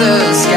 Above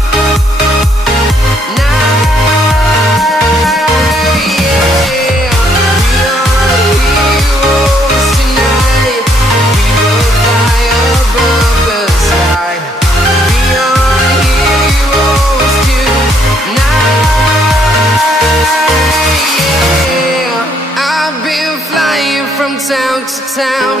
town to town,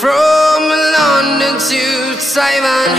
from London to Taiwan.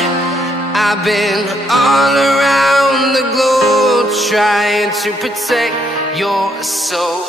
I've been all around the globe trying to protect your soul.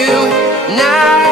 you now.